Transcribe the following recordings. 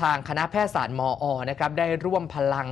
ทางคณะแพทยศาสตร์มอนะครับได้ร่วมพลัง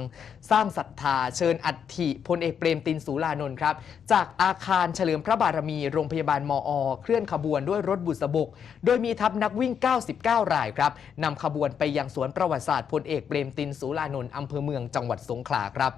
สร้างศรัทธาเชิญอัฐิพลเอกเปรมตินสุลานนท์ครับ จากอาคารเฉลิมพระบารมีโรงพยาบาลมอเคลื่อนขบวนด้วยรถบุษบก โดยมีทัพนักวิ่ง 99 รายครับนำขบวนไปยังสวนประวัติศาสตร์พลเอกเปรมตินสุลานนท์อำเภอเมืองจังหวัดสงขลาครับ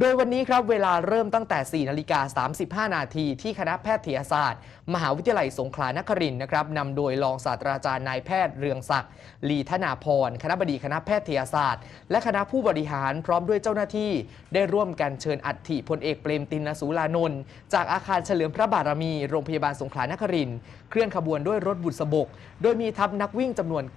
โดยวันนี้ครับเวลาเริ่มตั้งแต่ 4 นาฬิกา 35 นาทีที่คณะแพทยศาสตร์ มหาวิทยาลัยสงขลานครินทร์นะครับนำโดยรองศาสตราจารย์นายแพทย์เรืองศักดิ์ลีธนาพร คณะบดีคณะแพทยศาสตร์ และคณะผู้บริหารพร้อมด้วยเจ้าหน้าที่ ได้ร่วมกันเชิญอัฐิพลเอกเปรมตินสูลานนท์จากอาคารเฉลิมพระบารมี โรงพยาบาลสงขลานครินทร์ เคลื่อนขบวนด้วยรถบุษบก โดยมีทัพนักวิ่งจำนวน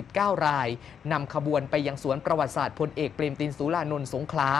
99 ราย นำขบวนไปยังสวนประวัติศาสตร์พลเอกเปรมตินสูลานนท์สงขลา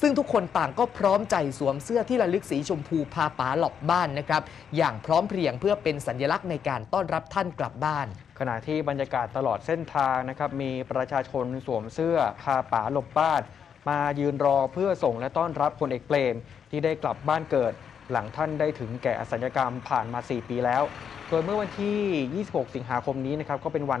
ซึ่งทุกคนต่างก็พร้อมใจสวมเสื้อที่ระลึกสีชมพูพาป๋าหลบบ้านนะครับ อย่างพร้อมเพรียงเพื่อเป็นสัญลักษณ์ในการต้อนรับท่านกลับบ้านขณะที่บรรยากาศตลอดเส้นทางนะครับมีประชาชนสวมเสื้อพาป๋าหลบบ้านมายืนรอเพื่อส่งและต้อนรับพลเอกเปรมที่ได้กลับบ้านเกิด หลังท่านได้ถึงแก่อสัญญกรรมผ่านมา 4 ปีแล้ว โดยเมื่อวันที่ 26 สิงหาคมนี้นะครับก็เป็นวัน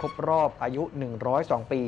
ครบรอบอายุ 102 ปี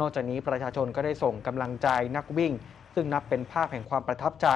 นอกจากนี้ประชาชนก็ได้ส่งกำลังใจนักวิ่ง ซึ่งนับเป็นภาพแห่งความประทับใจ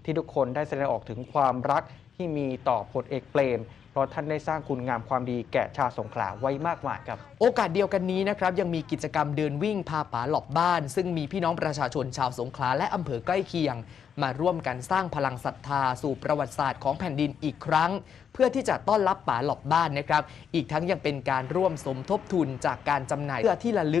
ที่ทุกคนได้แสดงออกถึงความรักที่มีต่อพลเอกเปรม เพราะท่านได้สร้างคุณงามความดีแก่ชาวสงขลาไว้มากมายครับ โอกาสเดียวกันนี้นะครับ ยังมีกิจกรรมเดินวิ่งพาป๋าหลบบ้าน ซึ่งมีพี่น้องประชาชนชาวสงขลาและอำเภอใกล้เคียง มาร่วมกันสร้างพลังศรัทธาสู่ประวัติศาสตร์ของแผ่นดินอีกครั้ง เพื่อที่จะต้อนรับป๋าหลบบ้านนะครับ อีกทั้งยังเป็นการร่วมสมทบทุนจากการจำหน่ายเสื้อที่ระลึ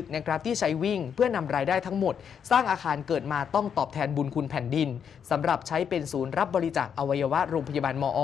กนะครับที่ใช้วิ่งเพื่อนำรายได้ทั้งหมด สร้างอาคารเกิดมาต้องตอบแทนบุญคุณแผ่นดินสำหรับใช้เป็นศูนย์รับบริจาคอวัยวะโรงพยาบาลมอ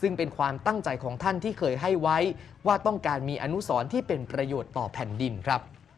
ซึ่งเป็นความตั้งใจของท่านที่เคยให้ไว้ว่าต้องการมีอนุสรณ์ที่เป็นประโยชน์ต่อแผ่นดินครับ